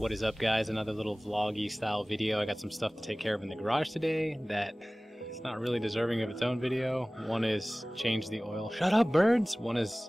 What is up guys, another little vloggy style video. I got some stuff to take care of in the garage today that it's not really deserving of its own video. One is change the oil. Shut up birds! One is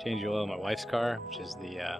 change the oil in my wife's car, which is the uh,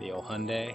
the old Hyundai.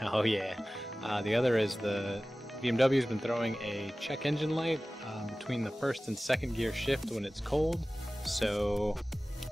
Oh yeah. Uh, the other is the BMW's been throwing a check engine light um, between the first and second gear shift when it's cold. So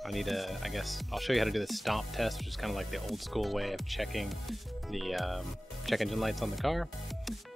I need to, I guess, I'll show you how to do the stomp test, which is kind of like the old school way of checking the um, check engine lights on the car,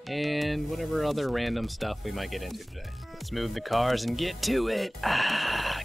and whatever other random stuff we might get into today. Let's move the cars and get to it. Ah.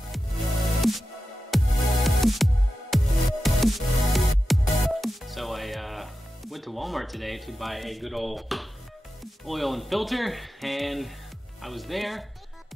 So I uh, went to Walmart today to buy a good old oil and filter, and I was there,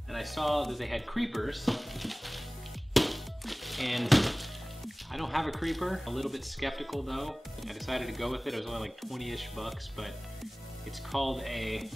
and I saw that they had creepers and I don't have a creeper. A little bit skeptical though. I decided to go with it. It was only like 20-ish bucks, but it's called a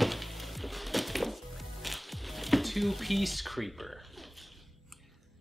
two-piece creeper.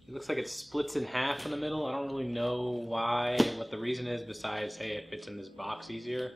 It looks like it splits in half in the middle. I don't really know why, what the reason is besides, hey, it fits in this box easier.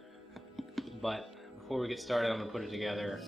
But before we get started, I'm gonna put it together,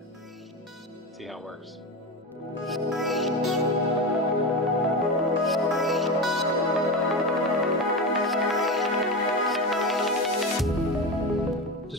see how it works.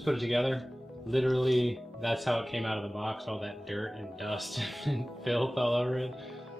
Put it together. Literally, that's how it came out of the box, all that dirt and dust and filth all over it.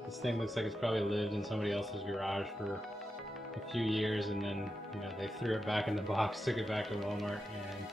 This thing looks like it's probably lived in somebody else's garage for a few years and then, you know, they threw it back in the box, took it back to Walmart and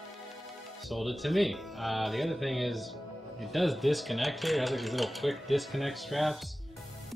sold it to me. Uh, the other thing is, it does disconnect here. It has like these little quick disconnect straps.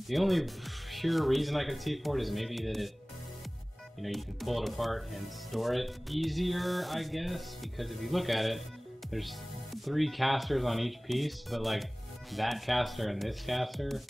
The only pure reason I can see for it is maybe that it you know, you can pull it apart and store it easier, I guess, because if you look at it, there's three casters on each piece, but like that caster and this caster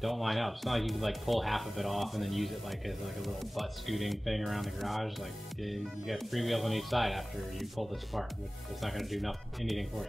don't line up. It's not like you can like pull half of it off and then use it like as like a little butt scooting thing around the garage. Like eh, you got three wheels on each side after you pull this apart. It's not going to do nothing, anything for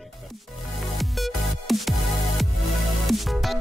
you.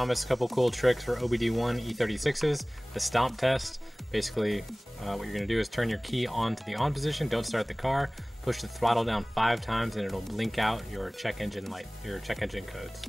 Promised a couple cool tricks for OBD1 E36s. The stomp test, basically uh, what you're going to do is turn your key on to the on position, don't start the car, push the throttle down five times and it'll blink out your check engine light, your check engine codes.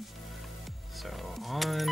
So on,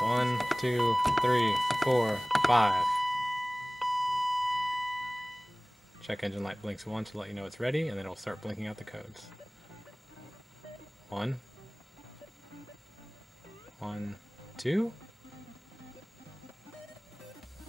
one, two, three, four, five. Check engine light blinks once to let you know it's ready and then it'll start blinking out the codes. One, one, two.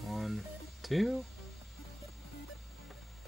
One, two.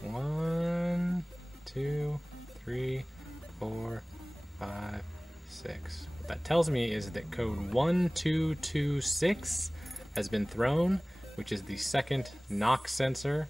One, two, three, four, five, six. What that tells me is that code 1226 has been thrown, which is the second knock sensor.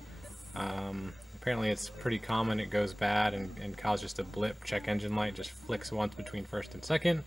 Um, apparently it's pretty common, it goes bad and, and causes just a blip. Check engine light just flicks once between first and second.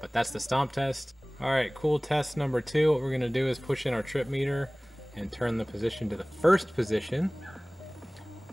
But that's the stomp test. Alright, cool test number two. What we're to do is push in our trip meter and turn the position to the first position.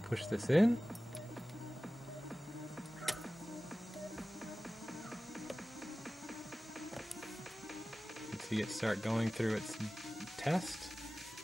Push this in. You see it start going through its test.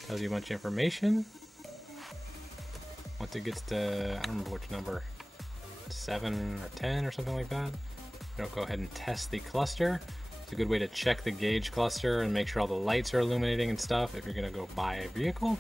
Tells you a bunch of information. Once it gets to, I don't remember which number, 7 or 10 or something like that, it'll go ahead and test the cluster a good way to check the gauge cluster and make sure all the lights are illuminating and stuff if you're to go buy a vehicle.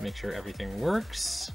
Make sure everything works.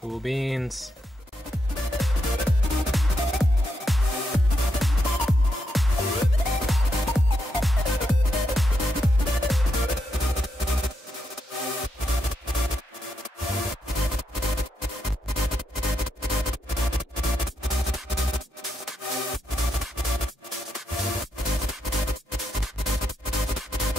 Cool beans.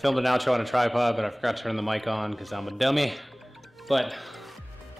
Filmed an outro on a tripod, but I forgot to turn the mic on because I'm a dummy. But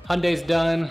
Hyundai's done.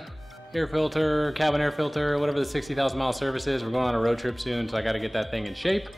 Air filter, cabin air filter, whatever the 60,000 mile service is. We're going on a road trip soon, so I gotta get that thing in shape.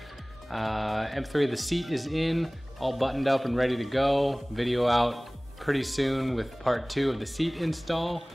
Uh, M3, the seat is in, all buttoned up and ready to go. Video out pretty soon with part two of the seat install.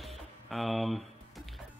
Um,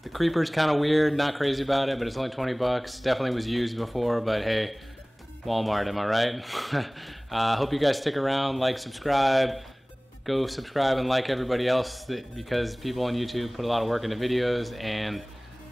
the creeper's kind of weird, not crazy about it, but it's only 20 bucks. Definitely was used before, but hey, Walmart, am I right? uh, hope you guys stick around, like, subscribe. Go subscribe and like everybody else that, because people on YouTube put a lot of work into videos and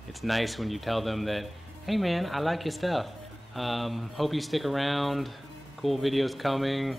it's nice when you tell them that, hey man, I like your stuff. Um, hope you stick around. Cool videos coming.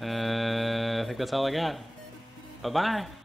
Uh, I think that's all I got. Bye-bye.